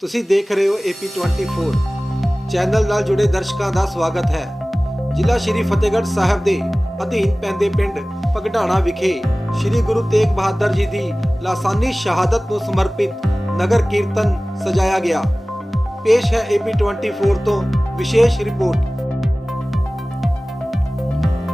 ਤੁਸੀਂ ਦੇਖ ਰਹੇ ਹੋ AP24 ਚੈਨਲ ਨਾਲ ਜੁੜੇ ਦਰਸ਼ਕਾਂ ਦਾ ਸਵਾਗਤ ਹੈ। ਜ਼ਿਲ੍ਹਾ ਸ਼੍ਰੀ ਫਤਿਹਗੜ੍ਹ ਸਾਹਿਬ ਦੇ ਅਧੀਨ ਪੈਂਦੇ ਪਿੰਡ ਪਗਢਾਣਾ ਵਿਖੇ ਸ਼੍ਰੀ ਗੁਰੂ ਤੇਗ ਬਹਾਦਰ ਜੀ ਦੀ ਲਾਸਾਨੀ ਸ਼ਹਾਦਤ ਨੂੰ ਸਮਰਪਿਤ ਨਗਰ ਕੀਰਤਨ ਸਜਾਇਆ ਗਿਆ। ਪੇਸ਼ ਹੈ AP24 ਤੋਂ ਵਿਸ਼ੇਸ਼ ਰਿਪੋਰਟ।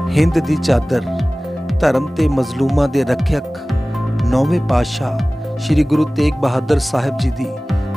ਹਿੰਦ ਦੀ ਚਾਦਰ, ਧਰਮ ਤੇ ਮਜ਼ਲੂਮਾਂ ਦੇ ਰੱਖਿਅਕ ਨੌਵੇਂ ਪਾਤਸ਼ਾਹ ਸ੍ਰੀ ਗੁਰੂ ਤੇਗ ਬਹਾਦਰ ਸਾਹਿਬ ਜੀ ਦੀ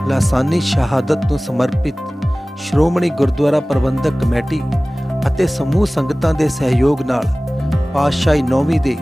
ਲਾਸਾਨੀ ਸ਼ਹਾਦਤ ਨੂੰ ਸਮਰਪਿਤ ਸ਼੍ਰੋਮਣੀ ਗੁਰਦੁਆਰਾ ਪ੍ਰਬੰਧਕ ਕਮੇਟੀ ਅਤੇ ਸਮੂਹ ਸੰਗਤਾਂ ਦੇ ਸਹਿਯੋਗ ਨਾਲ ਪਾਤਸ਼ਾਹੀ ਨੌਵੀਂ ਦੇ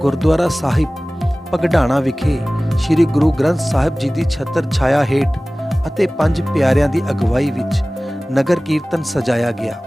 ਗੁਰਦੁਆਰਾ ਸਾਹਿਬ ਪਗਢਾਣਾ ਵਿਖੇ ਸ੍ਰੀ ਗੁਰੂ ਗ੍ਰੰਥ ਸਾਹਿਬ ਜੀ ਦੀ ਛਤਰ ਛਾਇਆ ਹੇਠ ਅਤੇ ਪੰਜ ਪਿਆਰਿਆਂ ਦੀ ਅਗਵਾਈ ਵਿੱਚ ਨਗਰ ਕੀਰਤਨ ਸਜਾਇਆ ਗਿਆ।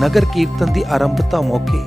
ਨਗਰ ਕੀਰਤਨ ਦੀ ਆਰੰਭਤਾ ਮੌਕੇ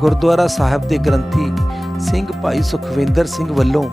ਗੁਰਦੁਆਰਾ ਸਾਹਿਬ ਦੇ ਗ੍ਰੰਥੀ ਸਿੰਘ ਭਾਈ ਸੁਖਵਿੰਦਰ ਸਿੰਘ ਵੱਲੋਂ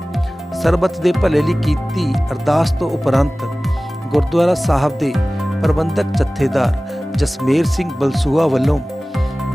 ਸਰਬਤ ਦੇ ਭਲੇ ਲਈ ਕੀਤੀ ਅਰਦਾਸ ਤੋਂ ਉਪਰੰਤ ਗੁਰਦੁਆਰਾ ਸਾਹਿਬ ਦੇ ਪ੍ਰਬੰਧਕ ਜਥੇਦਾਰ ਜਸਮੇਰ ਸਿੰਘ ਬਲਸੂਆ ਵੱਲੋਂ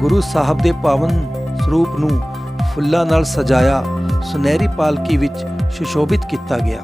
ਗੁਰੂ ਸਾਹਿਬ ਦੇ ਪਾਵਨ ਸਰੂਪ ਨੂੰ ਫੁੱਲਾਂ ਨਾਲ ਸਜਾਇਆ ਸੁਨਹਿਰੀ ਪਾਲਕੀ ਵਿੱਚ ਸੁਸ਼ੋਭਿਤ ਕੀਤਾ ਗਿਆ।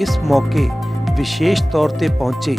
ਇਸ ਮੌਕੇ ਵਿਸ਼ੇਸ਼ ਤੌਰ ਤੇ ਪਹੁੰਚੇ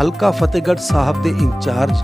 ਹਲਕਾ ਫਤਿਹਗੜ੍ਹ ਸਾਹਿਬ ਦੇ incharge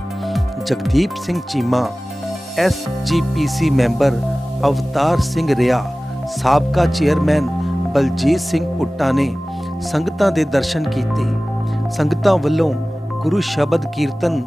Jagdeep Singh Cheema SGPC member Avtar Singh Riya, ਸਾਬਕਾ ਚੇਅਰਮੈਨ ਬਲਜੀਤ ਸਿੰਘ ਪੁੱਟਾ ਨੇ ਸੰਗਤਾਂ ਦੇ ਦਰਸ਼ਨ ਕੀਤੇ। ਸੰਗਤਾਂ ਵੱਲੋਂ ਗੁਰੂ ਸ਼ਬਦ ਕੀਰਤਨ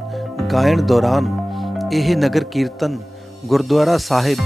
ਗਾਇਣ ਦੌਰਾਨ ਇਹ ਨਗਰ ਕੀਰਤਨ ਗੁਰਦੁਆਰਾ ਸਾਹਿਬ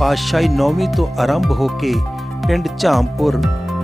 ਪਾਤਸ਼ਾਹੀ ਨੌਵੀਂ ਤੋਂ ਆਰੰਭ ਹੋ ਕੇ ਪਿੰਡ ਝਾਮਪੁਰ,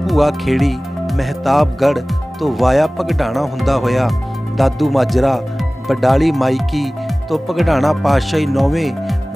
ਭੂਆ ਖੇੜੀ ਮਹਿਤਾਬਗੜ ਤੋਂ ਵਾਇਆ ਪਗਡਾਣਾ ਹੁੰਦਾ ਹੋਇਆ, ਦਾਦੂ ਮਾਜਰਾ, ਬਡਾਲੀ ਮਾਈਕੀ ਤੋਂ ਪਗਡਾਣਾ ਪਾਤਸ਼ਾਹੀ ਨੌਵੇਂ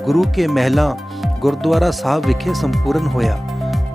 ਗੁਰੂ ਕੇ ਮਹਿਲਾ ਗੁਰਦੁਆਰਾ ਸਾਹਿਬ ਵਿਖੇ ਸੰਪੂਰਨ ਹੋਇਆ।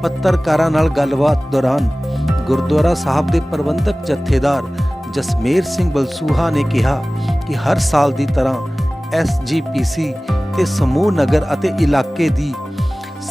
ਪੱਤਰਕਾਰਾਂ ਨਾਲ ਗੱਲਬਾਤ ਦੌਰਾਨ ਗੁਰਦੁਆਰਾ ਸਾਹਿਬ ਦੇ ਪ੍ਰਬੰਧਕ ਜਥੇਦਾਰ ਜਸਮੇਰ ਸਿੰਘ ਬਲਸੂਹਾ ਨੇ ਕਿਹਾ ਕਿ ਹਰ ਸਾਲ ਦੀ ਤਰ੍ਹਾਂ ਐਸਜੀਪੀਸੀ ਤੇ ਸਮੂਹ ਨਗਰ ਅਤੇ ਇਲਾਕੇ ਦੀ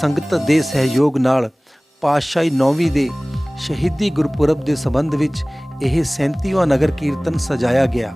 ਸੰਗਤ ਦੇ ਸਹਿਯੋਗ ਨਾਲ ਪਾਤਸ਼ਾਹੀ ਨੌਵੀਂ ਦੇ ਸ਼ਹੀਦੀ ਗੁਰਪੁਰਬ ਦੇ ਸੰਬੰਧ ਵਿੱਚ ਇਹ 37ਵਾਂ ਨਗਰ ਕੀਰਤਨ ਸਜਾਇਆ ਗਿਆ।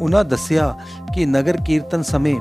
ਉਹਨਾਂ ਦੱਸਿਆ ਕਿ ਨਗਰ ਕੀਰਤਨ ਸਮੇਂ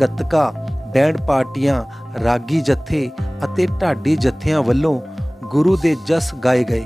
ਗੱਤਕਾ, ਬੈਂਡ ਪਾਰਟੀਆਂ, ਰਾਗੀ ਜਥੇ ਅਤੇ ਢਾਡੀ ਜਥਿਆਂ ਵੱਲੋਂ ਗੁਰੂ ਦੇ ਜਸ ਗਾਏ ਗਏ।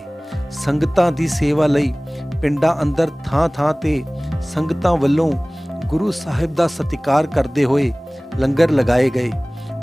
ਸੰਗਤਾਂ ਦੀ ਸੇਵਾ ਲਈ ਪਿੰਡਾਂ ਅੰਦਰ ਥਾਂ-ਥਾਂ ਤੇ ਸੰਗਤਾਂ ਵੱਲੋਂ ਗੁਰੂ ਸਾਹਿਬ ਦਾ ਸਤਿਕਾਰ ਕਰਦੇ ਹੋਏ ਲੰਗਰ ਲਗਾਏ ਗਏ।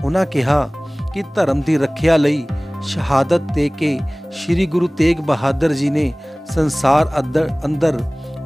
ਉਹਨਾਂ ਕਿਹਾ ਕਿ ਧਰਮ ਦੀ ਰੱਖਿਆ ਲਈ ਸ਼ਹਾਦਤ ਦੇ ਕੇ ਸ੍ਰੀ ਗੁਰੂ ਤੇਗ ਬਹਾਦਰ ਜੀ ਨੇ ਸੰਸਾਰ ਅੰਦਰ ਅੰਦਰ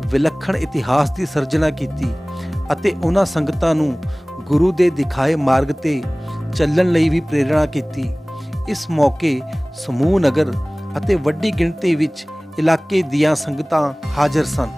ਵਿਲੱਖਣ ਇਤਿਹਾਸ ਦੀ ਸਿਰਜਣਾ ਕੀਤੀ। ਅਤੇ ਉਹਨਾਂ ਸੰਗਤਾਂ ਨੂੰ ਗੁਰੂ ਦੇ ਦਿਖਾਏ ਮਾਰਗ ਤੇ ਚੱਲਣ ਲਈ ਵੀ ਪ੍ਰੇਰਣਾ ਕੀਤੀ। ਇਸ ਮੌਕੇ ਸਮੂਹ ਨਗਰ ਅਤੇ ਵੱਡੀ ਗਿਣਤੀ ਵਿੱਚ ਇਲਾਕੇ ਦੀਆਂ ਸੰਗਤਾਂ ਹਾਜ਼ਰ ਸਨ।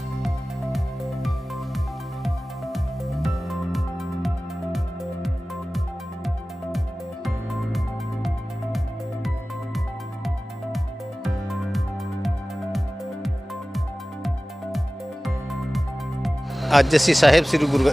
ਅੱਜ ਅਸੀਂ ਸਾਹਿਬ ਸ੍ਰੀ ਗੁਰੂ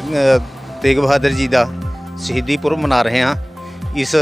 ਤੇਗ ਬਹਾਦਰ ਜੀ ਦਾ ਸ਼ਹੀਦੀ ਪੁਰਬ ਮਨਾ ਰਹੇ ਹਾਂ। ਇਸ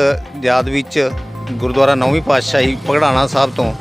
ਯਾਦ ਵਿੱਚ ਗੁਰਦੁਆਰਾ ਨੌਵੀਂ ਪਾਤਸ਼ਾਹੀ ਪਗੜਾਣਾ ਸਾਹਿਬ ਤੋਂ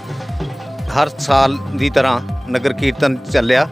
ਹਰ ਸਾਲ ਦੀ ਤਰ੍ਹਾਂ ਨਗਰ ਕੀਰਤਨ ਚੱਲਿਆ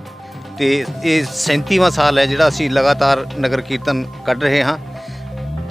ਤੇ ਇਹ 37ਵਾਂ ਸਾਲ ਹੈ ਜਿਹੜਾ ਅਸੀਂ ਲਗਾਤਾਰ ਨਗਰ ਕੀਰਤਨ ਕੱਢ ਰਹੇ ਹਾਂ।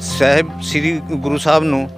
ਸਾਹਿਬ ਸ੍ਰੀ ਗੁਰੂ ਸਾਹਿਬ ਨੂੰ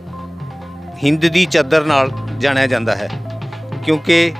ਹਿੰਦ ਦੀ ਚਾਦਰ ਨਾਲ ਜਾਣਿਆ ਜਾਂਦਾ ਹੈ। ਕਿਉਂਕਿ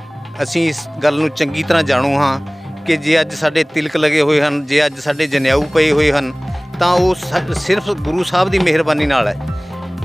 ਅਸੀਂ ਇਸ ਗੱਲ ਨੂੰ ਚੰਗੀ ਤਰ੍ਹਾਂ ਜਾਣੂ ਹਾਂ ਕਿ ਜੇ ਅੱਜ ਸਾਡੇ ਤਿਲਕ ਲਗੇ ਹੋਏ ਹਨ, ਜੇ ਅੱਜ ਸਾਡੇ ਜਨਿਆਊ ਪਏ ਹੋਏ ਹਨ, ਤਾਂ ਉਹ ਸ- ਸਿਰਫ ਗੁਰੂ ਸਾਹਿਬ ਦੀ ਮਿਹਰਬਾਨੀ ਨਾਲ ਹੈ।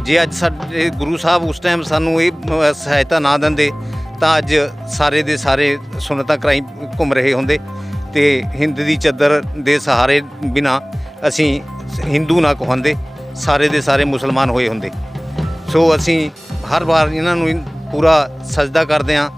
ਜੇ ਅੱਜ ਸਾਡੇ ਗੁਰੂ ਸਾਹਿਬ ਉਸ ਟਾਈਮ ਸਾਨੂੰ ਇਹ ਸਹਾਇਤਾ ਨਾ ਦਿੰਦੇ, ਤਾਂ ਅੱਜ ਸਾਰੇ ਦੇ ਸਾਰੇ ਸੁਨਤਾਂ ਕਰਾਈ ਘੁੰਮ ਰਹੇ ਹੁੰਦੇ। ਤੇ ਹਿੰਦ ਦੀ ਚੱਦਰ ਦੇ ਸਹਾਰੇ ਬਿਨਾ ਅਸੀਂ ਹਿੰਦੂ ਨਾ ਕਹਾਉਂਦੇ, ਸਾਰੇ ਦੇ ਸਾਰੇ ਮੁਸਲਮਾਨ ਹੋਏ ਹੁੰਦੇ। ਸੋ ਅਸੀਂ ਹਰ ਵਾਰ ਇਹਨਾਂ ਨੂੰ ਪੂਰਾ ਸਜਦਾ ਕਰਦੇ ਹਾਂ,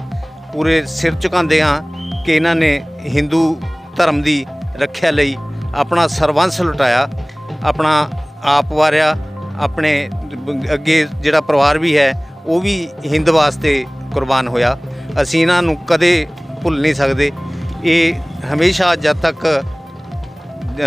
ਪੂਰੇ ਸਿਰ ਝੁਕਾਉਂਦੇ ਹਾਂ ਕਿ ਇਹਨਾਂ ਨੇ ਹਿੰਦੂ ਧਰਮ ਦੀ ਰੱਖਿਆ ਲਈ ਆਪਣਾ ਸਰਵੰਸ ਲੁਟਾਇਆ, ਆਪਣਾ ਆਪ ਵਾਰਿਆ, ਆਪਣੇ ਅੱਗੇ ਜਿਹੜਾ ਪਰਿਵਾਰ ਵੀ ਹੈ, ਉਹ ਵੀ ਹਿੰਦ ਵਾਸਤੇ ਕੁਰਬਾਨ ਹੋਇਆ। ਅਸੀਂ ਇਹਨਾਂ ਨੂੰ ਕਦੇ ਭੁੱਲ ਨਹੀਂ ਸਕਦੇ। ਇਹ ਹਮੇਸ਼ਾ ਜਦ ਤੱਕ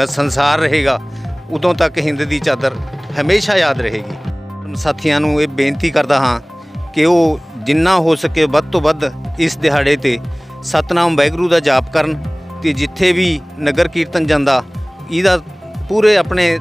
ਸੰਸਾਰ ਰਹੇਗਾ, ਉਦੋਂ ਤੱਕ ਹਿੰਦ ਦੀ ਚਾਦਰ ਹਮੇਸ਼ਾ ਯਾਦ ਰਹੇਗੀ। ਸਾਥੀਆਂ ਨੂੰ ਇਹ ਬੇਨਤੀ ਕਰਦਾ ਹਾਂ ਕਿ ਉਹ ਜਿੰਨਾ ਹੋ ਸਕੇ ਵੱਧ ਤੋਂ ਵੱਧ ਇਸ ਦਿਹਾੜੇ ਤੇ ਸਤਨਾਮ ਵਾਹਿਗੁਰੂ ਦਾ ਜਾਪ ਕਰਨ ਤੇ ਜਿੱਥੇ ਵੀ ਨਗਰ ਕੀਰਤਨ ਜਾਂਦਾ ਇਹਦਾ ਪੂਰੇ ਆਪਣੇ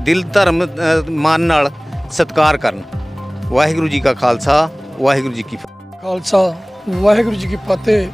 ਦਿਲ ਧਰਮ ਮਨ ਨਾਲ ਸਤਿਕਾਰ ਕਰਨ। ਵਾਹਿਗੁਰੂ ਜੀ ਕਾ ਖਾਲਸਾ ਵਾਹਿਗੁਰੂ ਜੀ ਕੀ ਫਤਿਹ। ਖਾਲਸਾ ਵਾਹਿਗੁਰੂ ਜੀ ਕੀ ਫਤਿਹ।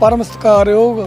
ਪਰਮ ਸਤਿਕਾਰਯੋਗ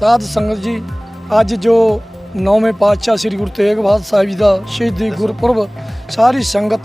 ਸਾਧ ਸੰਗਤ ਜੀ ਅੱਜ ਜੋ ਨੌਵੇਂ ਪਾਤਸ਼ਾਹ ਸ੍ਰੀ ਗੁਰੂ ਤੇਗ ਬਹਾਦਰ ਸਾਹਿਬ ਜੀ ਦਾ ਸ਼ਹੀਦੀ ਗੁਰਪੁਰਬ ਸਾਰੀ ਸੰਗਤ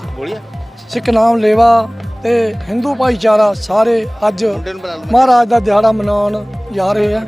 ਸਿੱਖ ਨਾਮ ਲੇਵਾ ਤੇ ਹਿੰਦੂ ਭਾਈਚਾਰਾ ਸਾਰੇ ਅੱਜ ਮਹਾਰਾਜ ਦਾ ਦਿਹਾੜਾ ਮਨਾਉਣ ਜਾ ਰਹੇ ਆ।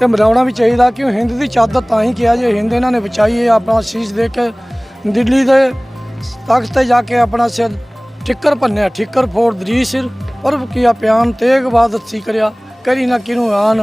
ਤੇ ਮਨਾਉਣਾ ਵੀ ਚਾਹੀਦਾ ਕਿਉਂ? ਹਿੰਦ ਦੀ ਚਾਦਰ ਤਾਂ ਹੀ ਕਿਹਾ ਜੇ ਹਿੰਦ ਇਹਨਾਂ ਨੇ ਬਚਾਈ ਹੈ, ਆਪਣਾ ਸ਼ੀਸ਼ ਦੇ ਕੇ ਦਿੱਲੀ ਦੇ ਤਖਤ ਤੇ ਜਾ ਕੇ ਆਪਣਾ ਸਿਰ ਠਿੱਕਰ ਭੰਨਿਆ, ਠਿੱਕਰ ਫੋੜ ਦਰੀ ਸਿਰ, ਪਰਬ ਕੀਆ ਪਿਆਨ ਤੇਗ ਬਹਾਦਰ ਸੀ ਕਰਿਆ, ਕਰੀ ਨਾ ਕਿਨੂੰ ਆਨ।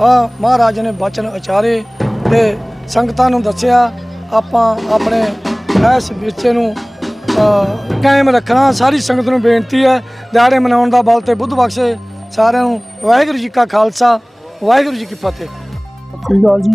ਆ ਮਹਾਰਾਜ ਨੇ ਬਚਨ ਉਚਾਰੇ ਤੇ ਸੰਗਤਾਂ ਨੂੰ ਦੱਸਿਆ, ਆਪਾਂ ਆਪਣੇ ਇਸ ਵਿਰਸੇ ਨੂੰ ਕਾਇਮ ਰੱਖਣਾ। ਸਾਰੀ ਸੰਗਤ ਨੂੰ ਬੇਨਤੀ ਹੈ, ਦਿਹਾੜੇ ਮਨਾਉਣ ਦਾ ਬਲ ਤੇ ਬੁੱਧ ਬਖਸ਼ੇ ਸਾਰਿਆਂ ਨੂੰ। ਵਾਹਿਗੁਰੂ ਜੀ ਕਾ ਖਾਲਸਾ, ਵਾਹਿਗੁਰੂ ਜੀ ਕੀ ਫਤਿਹ। ਸਤਿ ਸ਼੍ਰੀ ਅਕਾਲ ਜੀ।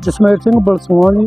ਜਸਮੇਰ ਸਿੰਘ ਬਲਸੂਆ ਜੀ।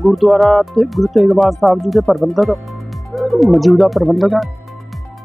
ਗੁਰਦੁਆਰਾ ਤੇ ਗੁਰੂ ਤੇਗ ਬਹਾਦਰ ਸਾਹਿਬ ਜੀ ਦੇ ਪ੍ਰਬੰਧਕ, ਮੌਜੂਦਾ ਪ੍ਰਬੰਧਕ ਹਾਂ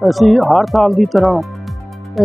ਅਸੀਂ ਹਰ ਸਾਲ ਦੀ ਤਰ੍ਹਾਂ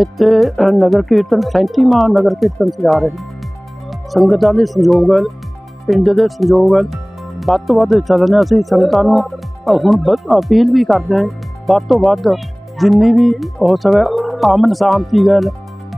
ਇੱਥੇ ਨਗਰ ਕੀਰਤਨ 37ਵਾਂ ਨਗਰ ਕੀਰਤਨ ਸਜਾ ਰਹੇ ਸੰਗਤਾਂ ਦੇ ਸੰਯੋਗ ਨਾਲ, ਪਿੰਡ ਦੇ ਸੰਯੋਗ ਨਾਲ ਵੱਧ ਤੋਂ ਵੱਧ ਹਿੱਸਾ ਲੈਂਦੇ ਅਸੀਂ ਸੰਗਤਾਂ ਨੂੰ। ਹੁਣ ਅਪੀਲ ਵੀ ਕਰਦੇ ਹਾਂ, ਵੱਧ ਤੋਂ ਵੱਧ ਜਿੰਨੀ ਵੀ ਹੋ ਸਕੇ ਆਮਨ ਸ਼ਾਂਤੀ ਗੱਲ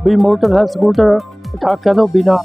ਵੀ ਮੋਟਰਸਾਈਕਲ ਸਕੂਟਰ, ਪਟਾਕਿਆਂ ਤੋਂ ਬਿਨਾ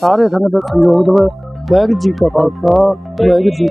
ਸਾਰੇ ਸੰਗਤ ਦਾ ਸੰਯੋਗ ਦੇਵੇ। ਵਾਹਿਗੁਰੂ ਜੀ ਕਾ ਖਾਲਸਾ, ਵਾਹਿਗੁਰੂ ਜੀ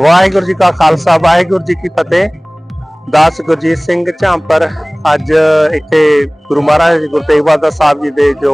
ਵਾਹਿਗੁਰੂ ਜੀ ਕਾ ਖਾਲਸਾ, ਵਾਹਿਗੁਰੂ ਜੀ ਕੀ ਫਤਿਹ। ਦਾਸ ਗੁਰਜੀਤ ਸਿੰਘ ਝਾਂਪਰ ਅੱਜ ਇੱਥੇ ਗੁਰੂ ਮਹਾਰਾਜ ਗੁਰੂ ਤੇਗ ਬਹਾਦਰ ਸਾਹਿਬ ਜੀ ਦੇ ਜੋ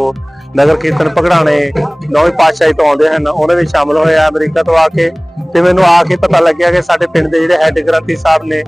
ਨਗਰ ਕੀਰਤਨ ਪਗੜਾਣੇ ਨੌਵੇਂ ਪਾਤਸ਼ਾਹੀ ਤੋਂ ਆਉਂਦੇ ਹਨ। ਉਹਨਾਂ ਵਿੱਚ ਸ਼ਾਮਲ ਹੋਏ ਆ ਅਮਰੀਕਾ ਤੋਂ ਆ ਕੇ ਤੇ ਮੈਨੂੰ ਆ ਕੇ ਪਤਾ ਲੱਗਿਆ ਕਿ ਸਾਡੇ ਪਿੰਡ ਦੇ ਜਿਹੜੇ ਹੈੱਡ ਗ੍ਰੰਥੀ ਸਾਹਿਬ ਨੇ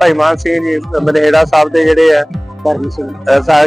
ਭਾਈ ਮਾਨ ਸਿੰਘ ਜੀ ਮਨੇੜਾ ਸਾਹਿਬ ਦੇ ਜਿਹੜੇ ਆ ਕਰਮ ਸਿੰਘ।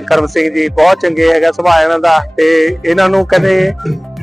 ਕਰਮ ਸਿੰਘ ਜੀ ਬਹੁਤ ਚੰਗੇ ਹੈਗਾ ਸੁਭਾਅ ਇਹਨਾਂ ਦਾ ਤੇ ਇਹਨਾਂ ਨੂੰ ਕਹਿੰਦੇ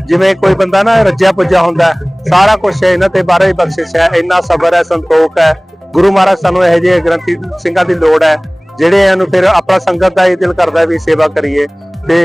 ਜਿਵੇਂ ਕੋਈ ਬੰਦਾ ਨਾ ਰੱਜਿਆ ਪੁੱਜਾ ਹੁੰਦਾ ਹੈ, ਸਾਰਾ ਕੁਝ ਇਹਨਾਂ ਤੇ ਬਾਰੇ ਹੀ ਬਖਸ਼ਿਸ਼ ਹੈ ਇੰਨਾ ਸਬਰ ਹੈ ਸੰਤੋਖ ਹੈ। ਗੁਰੂ ਮਹਾਰਾਜ ਸਾਨੂੰ ਇਹੋ ਜਿਹੇ ਗ੍ਰੰਥੀ ਸਿੰਘਾਂ ਦੀ ਲੋੜ ਹੈ। ਜਿਹੜੇ ਇਹਨੂੰ ਫਿਰ ਆਪਣਾ ਸੰਗਤ ਦਾ ਇਹ ਦਿਲ ਕਰਦਾ ਵੀ ਸੇਵਾ ਕਰੀਏ। ਤੇ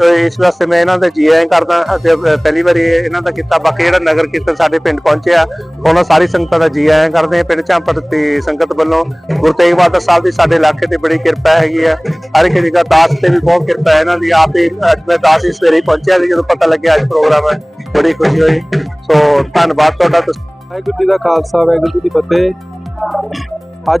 ਇਸ ਵਾਸਤੇ ਮੈਂ ਇਹਨਾਂ ਦਾ ਜੀ ਆਇਆਂ ਕਰਦਾ ਤੇ ਪਹਿਲੀ ਵਾਰੀ ਇਹਨਾਂ ਦਾ ਕੀਤਾ। ਬਾਕੀ ਜਿਹੜਾ ਨਗਰ ਕੀਰਤਨ ਸਾਡੇ ਪਿੰਡ ਪਹੁੰਚਿਆ, ਉਹਨਾਂ ਸਾਰੀ ਸੰਗਤਾਂ ਦਾ ਜੀ ਆਇਆਂ ਕਰਦੇ ਹਾਂ। ਪਿੰਡ ਝਾਂਪੜ ਤੇ ਸੰਗਤ ਵੱਲੋਂ ਗੁਰੂ ਤੇਗ ਬਹਾਦਰ ਸਾਹਿਬ ਦੀ ਸਾਡੇ ਇਲਾਕੇ ਤੇ ਬੜੀ ਕਿਰਪਾ ਹੈਗੀ ਆ। ਹਰ ਇੱਕ ਜਗ੍ਹਾ ਦਾਸ ਤੇ ਵੀ ਬਹੁਤ ਕਿਰਪਾ ਹੈ ਇਹਨਾਂ ਦੀ। ਆਪ ਹੀ ਮੈਂ ਦਾਸ ਹੀ ਸਵੇਰੇ ਪਹੁੰਚਿਆ ਸੀ, ਜਦੋਂ ਪਤਾ ਲੱਗਿਆ ਅੱਜ ਪ੍ਰੋਗਰਾਮ ਹੈ। ਬੜੀ ਖੁਸ਼ੀ ਹੋਈ। ਸੋ, ਧੰਨਵਾਦ ਤੁਹਾਡਾ। ਤੁਸੀਂ ਵਾਹਿਗੁਰੂ ਜੀ ਦਾ ਖਾਲਸਾ, ਵਾਹਿਗੁਰੂ ਜੀ ਦੀ ਫਤਿਹ। ਅੱਜ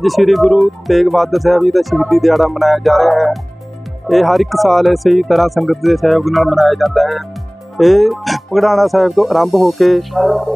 ਸ੍ਰੀ ਗੁਰੂ ਤੇਗ ਬਹਾਦਰ ਸਾਹਿਬ ਜੀ ਦਾ ਸ਼ਹੀਦੀ ਦਿਹਾੜਾ ਮਨਾਇਆ ਜਾ ਰਿਹਾ ਹੈ। ਇਹ ਹਰ ਇੱਕ ਸਾਲ ਇਸੇ ਹੀ ਤਰ੍ਹਾਂ ਸੰਗਤ ਦੇ ਸਹਿਯੋਗ ਨਾਲ ਮਨਾਇਆ ਜਾਂਦਾ ਹੈ। ਇਹ ਪਗੜਾਣਾ ਸਾਹਿਬ ਤੋਂ ਆਰੰਭ ਹੋ ਕੇ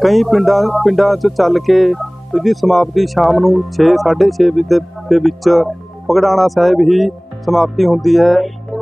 ਕਈ ਪਿੰਡਾਂ ਪਿੰਡਾਂ 'ਚ ਚੱਲ ਕੇ ਇਹਦੀ ਸਮਾਪਤੀ ਸ਼ਾਮ ਨੂੰ 6 6:30 ਵਜੇ ਦੇ- ਵਿੱਚ ਪਗੜਾਣਾ ਸਾਹਿਬ ਹੀ ਸਮਾਪਤੀ ਹੁੰਦੀ ਹੈ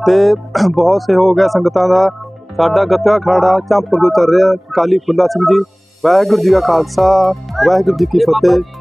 ਤੇ ਬਹੁਤ ਸਹਿਯੋਗ ਹੈ ਸੰਗਤਾਂ ਦਾ। ਸਾਡਾ ਗੱਤਕਾ ਖਾੜਾ ਝਾਂਪੁਰ ਤੋਂ ਚੱਲ ਰਿਹਾ ਕਾਲੀ ਫੁੱਲਾ ਸਿੰਘ ਜੀ, ਵਾਹਿਗੁਰੂ ਜੀ ਕਾ ਖਾਲਸਾ, ਵਾਹਿਗੁਰੂ ਜੀ ਕੀ ਫਤਿਹ।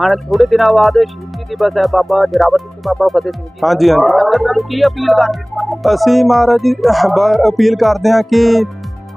ਹਾਂ ਥੋੜੇ ਦਿਨਾਂ ਬਾਅਦ ਸ਼ਹੀਦੀ ਦਿਵਸ ਹੈ ਬਾਬਾ ਜਰਾਵਰ ਸਿੰਘ ਬਾਬਾ ਫਤਿਹ ਸਿੰਘ ਜੀ। ਹਾਂਜੀ ਹਾਂਜੀ। ਸੰਗਤ ਨੂੰ ਕੀ ਅਪੀਲ ਕਰਦੇ? ਅਸੀਂ ਮਹਾਰਾਜ ਜੀ ਅਪੀਲ ਕਰਦੇ ਹਾਂ ਕਿ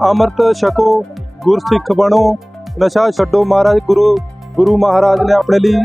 ਅੰਮ੍ਰਿਤ ਛਕੋ ਗੁਰਸਿੱਖ ਬਣੋ ਨਸ਼ਾ ਛੱਡੋ। ਮਹਾਰਾਜ ਗੁਰੂ ਗੁਰੂ ਮਹਾਰਾਜ ਨੇ ਆਪਣੇ ਲਈ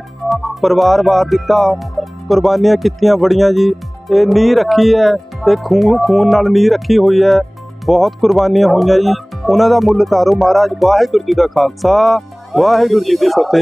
ਪਰਿਵਾਰ ਵਾਰ ਦਿੱਤਾ ਕੁਰਬਾਨੀਆਂ ਕੀਤੀਆਂ ਬੜੀਆਂ ਜੀ। ਇਹ ਨੀਂਹ ਰੱਖੀ ਹੈ ਤੇ ਖੂਨ ਖੂਨ ਨਾਲ ਨੀਂਹ ਰੱਖੀ ਹੋਈ ਹੈ। ਬਹੁਤ ਕੁਰਬਾਨੀਆਂ ਹੋਈਆਂ ਜੀ। ਉਹਨਾਂ ਦਾ ਮੁੱਲ ਤਾਰੋ ਮਹਾਰਾਜ। ਵਾਹਿਗੁਰੂ ਜੀ ਦਾ ਖਾਲਸਾ। ਵਾਹਿਗੁਰੂ ਜੀ ਦੀ ਫਤਿਹ।